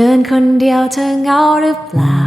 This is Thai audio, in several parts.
เดินคนเดียวเธอเหงาหรือเปล่า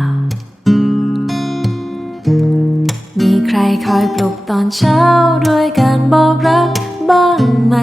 มีใครคอยปลุกตอนเช้าด้วยการบอกรักบ้างไหม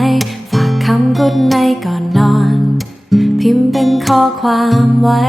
ฝากคำกุดในก่อนนอน พิมพ์เป็นข้อความไว้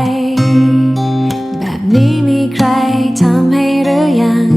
แบบนี้มีใครทำให้หรือยัง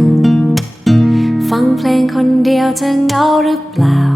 ฟังเพลงคนเดียวเธอเหงาหรือเปล่า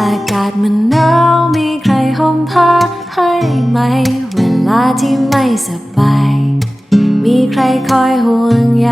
อากาศมันหนาวมีใครห่มผ้าให้ไหม เวลาที่ไม่สบาย มีใครคอยห่วงใย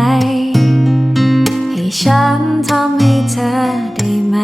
ให้ฉันทำให้เธอได้ไหม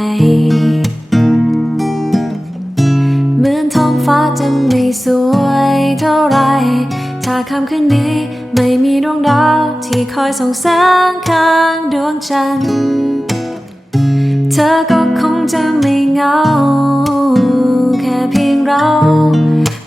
เหมือนท้องฟ้าจะไม่สวยเท่าไร ถ้าคำคืนนี้ไม่มีดวงดาวที่คอยส่องแสงข้างดวงจันทร์ อก็คงจะไม่เหงา แค่เพียงเรา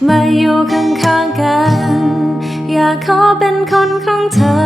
มาอยู่ข้างๆกัน อยากขอเป็นคนของเธอ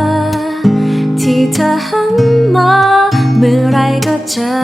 ที่เธอหันมาเมื่อไรก็เจอ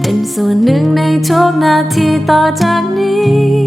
เป็นส่วนหนึ่งในทุกนาทีต่อจากนี้จะอยู่ตรงนี้